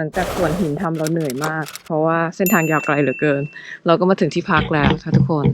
หลังจากสวนหินทำเราเหนื่อยมาก เพราะว่าเส้นทางยาวไกลเหลือเกิน เราก็มาถึงที่พักแล้วค่ะทุกคน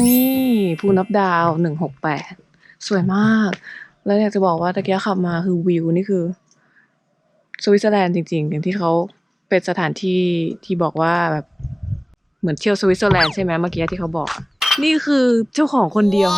นี่ภูนับดาวหนึ่งหกแปดสวยมาก แล้วอยากจะบอกว่าตะเกียขับมาคือวิวนี่คือสวิตเซอร์แลนด์จริง ๆ อย่างที่เขาเป็นสถานที่ที่บอกว่าแบบเหมือนเที่ยวสวิตเซอร์แลนด์ใช่ไหมเมื่อกี้ที่เขาบอกอะนี่คือเจ้าของคนเดียว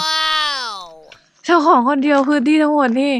เจ้าของคนเดียวพื้นที่ทั้งหมดนี่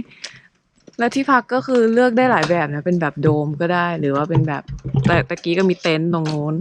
แล้วที่พักก็คือเลือกได้หลายแบบนะ เป็นแบบโดมก็ได้ หรือว่าเป็นแบบแต่ตะกี้ก็มีเต็นท์ตรงโน้น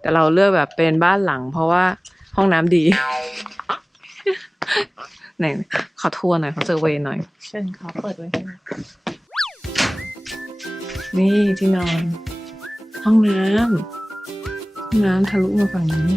แต่เราเลือกแบบเป็นบ้านหลัง เพราะว่าห้องน้ำดี ไหนขอทัวร์หน่อยขอเซอร์เวย์หน่อย เชิญเขาเปิดไว้ให้นะนี่ที่นอน ห้องน้ำห้องน้ำทะลุมาฝั่งนี้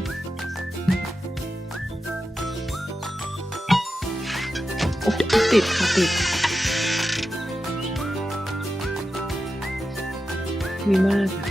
โอ้ติดค่ะติด ดีมากอะ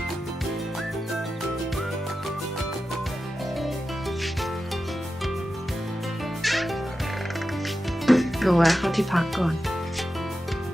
ก็แวะเข้าที่พักก่อน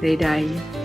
ใด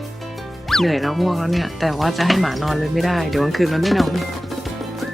ๆ เหนื่อยแล้วง่วงแล้วเนี่ย แต่ว่าจะให้หมานอนเลยไม่ได้ เดี๋ยวกลางคืนมันไม่นอน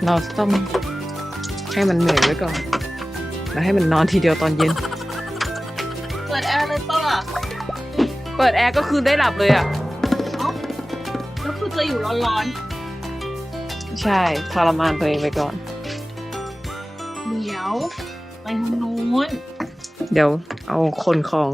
เราต้องให้มันเหนื่อยไว้ก่อน แล้วให้มันนอนทีเดียวตอนเย็น เปิดแอร์เลยป่ะล่ะเปิดแอร์ก็คือได้หลับเลยอะ แล้วคือจะอยู่ร้อนใช่ทรมานตัวเองไปก่อน ๆ เดี๋ยว ไปทางนู้น เดี๋ยวเอาคนของ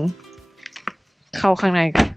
เข้าข้างในกัน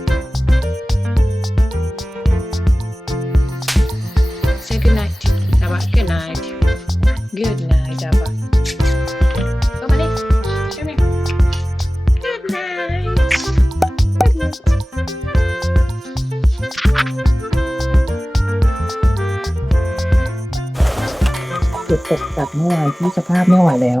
จุดตกจากเมื่อวานที่สภาพไม่ไหวแล้ว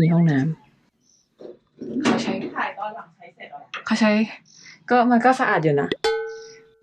มีห้องน้ำเขาใช้ถ่ายตอนหลังใช้เสร็จแล้วเขาใช้ ก็มันก็สะอาดอยู่นะ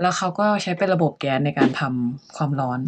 แล้วเขาก็ใช้เป็นระบบแก๊สในการทำความร้อน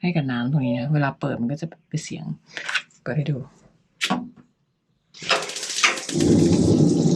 ให้กับน้ำตรงนี้นะ เวลาเปิดมันก็จะเป็นเสียง เปิดให้ดู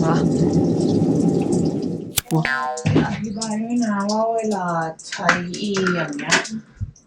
ว้า อธิบายด้วยนะว่าเวลาใช้อีอย่างเงี้ย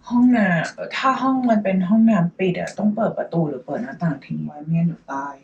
ห้องน้ำเอ่อถ้าห้องมันเป็นห้องน้ำปิดอะต้องเปิดประตูหรือเปิดหน้าต่างทิ้งไว้ไม่งั้นเดี๋ยวตาย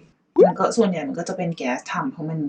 มันก็ส่วนใหญ่มันก็จะเป็นแก๊สทำเพราะมัน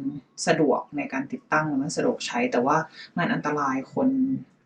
สะดวกในการติดตั้งแล้วมันสะดวกใช้ แต่ว่ามันอันตรายคน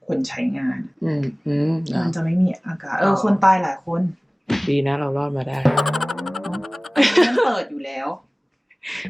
คนใช้งาน อืมอืมมันจะไม่มีอากาศเออคนตายหลายคน ดีนะเรารอดมาได้มันเปิดอยู่แล้ว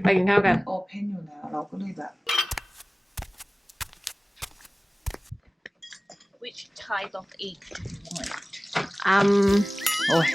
ไปกินข้าวกันโอเพนอยู่แล้ว เราก็เลยแบบ which type of egg อืมโอ้ย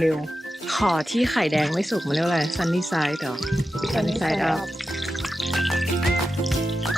เร็วๆ ขอที่ไข่แดงไม่สุกมันเรียกว่าอะไร sunny side เหรอ sunny side up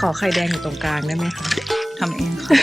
ขอไข่แดงอยู่ตรงกลางได้ไหมคะทำเองค่ะ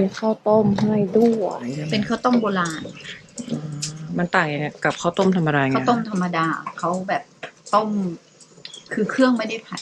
มีข้าวต้มให้ด้วยเป็นข้าวต้มโบราณอ่ามันต่างยังไงกับข้าวต้มธรรมดาไงข้าวต้มธรรมดาเขาแบบต้ม คือเครื่องไม่ได้ผัด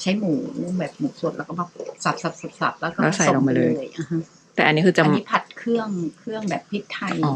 ใช้หมูแบบหมูสดแล้วก็มาสับสับสับสับแล้วก็แล้วใส่ลงไปเลยอ่าฮะแต่อันนี้คือจะอันนี้ผัดเครื่องเครื่องแบบพริกไทยอ๋อ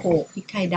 โขลกพริกไทยด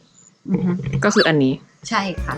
ำอือฮึก็คืออันนี้ ใช่ค่ะ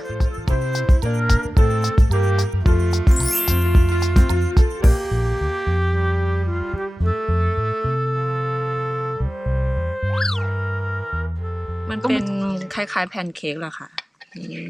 ล้ายๆแพนเค้กแหละค่ะ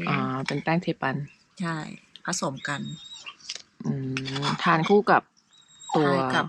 อ่า เป็นแป้งเทปัน ใช่ ผสมกันอืม ทานคู่กับตัวทานกับ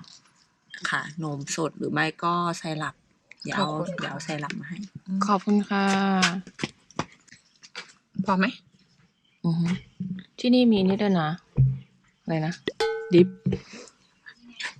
ค่ะนมสดหรือไม่ก็ไซรัปเดี๋ยวเอาขอบคุณค่ะ เดี๋ยวเอาไซรัปมาให้ขอบคุณค่ะพอไหมอือฮึที่นี่มีนี่ด้วยนะ อะไรนะ ดิฟ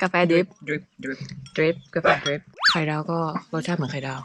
กาแฟดิฟ ดริปดริปดริปกาแฟดริปไข่ดาวก็รสชาติเหมือนไข่ดาว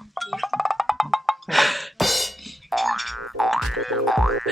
ก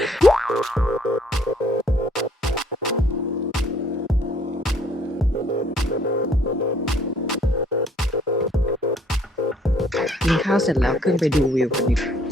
ินข้าวเสร็จแล้วขึ้นไปดูวิวกันดีกว่า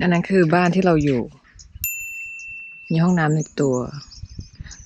อันนั้นคือบ้านที่เราอยู่ มีห้องน้ำในตัว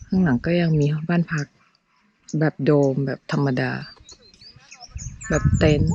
ข้างหลังก็ยังมีบ้านพัก แบบโดมแบบธรรมดา แบบเต็นท์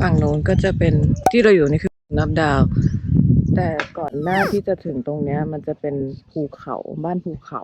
ฝั่งโน้นก็จะเป็นที่เราอยู่นี่คือนับดาว แต่ก่อนหน้าที่จะถึงตรงเนี้ย มันจะเป็นภูเขาบ้านภูเขา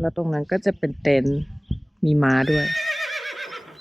แล้วตรงนั้นก็จะเป็นเต็นท์มีม้าด้วย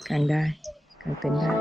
กางได้ กางเต็นท์ได้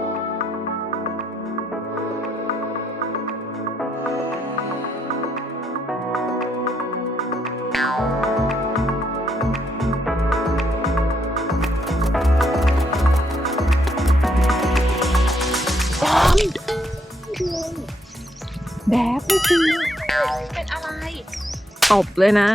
แบบไม่จริงเป็นอะไร ตบเลยนะ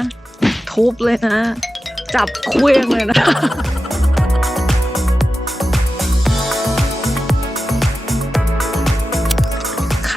ทุบเลยนะ จับเคว้งเลยนะ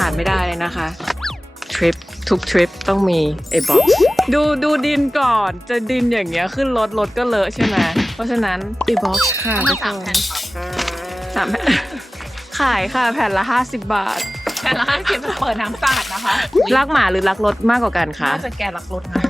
ขาดไม่ได้เลยนะคะทริปทุกทริปต้องมีไอ้บ็อกดูดูดินก่อนจะดินอย่างเงี้ยขึ้นรถรถก็เลอะใช่ไหมเพราะฉะนั้นไอ้บ็อกค่ะทุกคนสามแผ่นขายค่ะแผ่นละ 50 บาท แต่ละห้าสิบเปิดน้ำสาดนะคะรักหมาหรือรักรถมากกว่ากันคะ น่าจะแกรักรถนะ